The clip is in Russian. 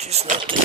тесноты